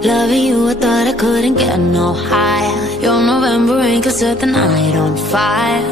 Loving you, I thought I couldn't get no higher. Your November rain could set the night on fire,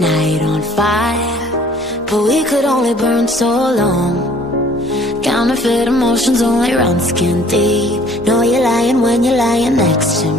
night on fire. But we could only burn so long. Counterfeit emotions only run skin deep. Know you're lying when you're lying next to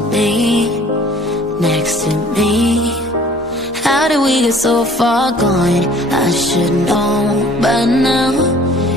How did we get so far gone? I should know by now.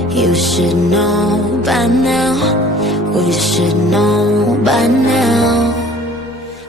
You should know by now. We should know by now.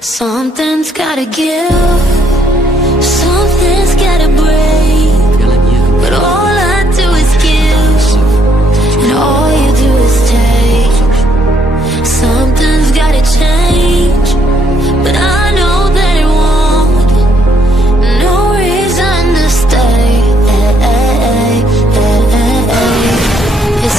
Something's gotta give.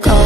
Go.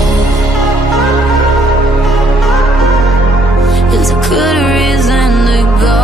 A good reason to go.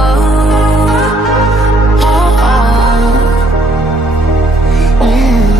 Mm.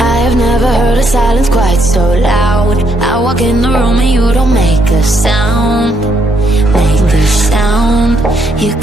I have never heard a silence quite so loud. I walk in the room and you don't make a sound. Make a sound. Making me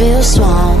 feel small.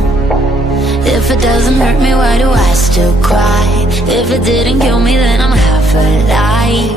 If it doesn't hurt me, why do I still cry? If it didn't kill me, then I'm half alive.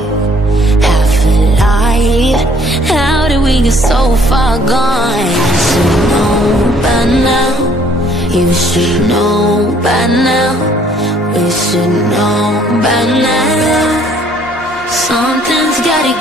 Half alive. How did we get so far gone? You should know by now. You should know by now. We should know by now. Something's gotta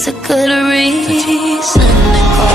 is a good reason to go.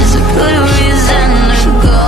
It's a good reason to go.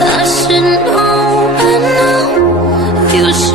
I should know, I know you.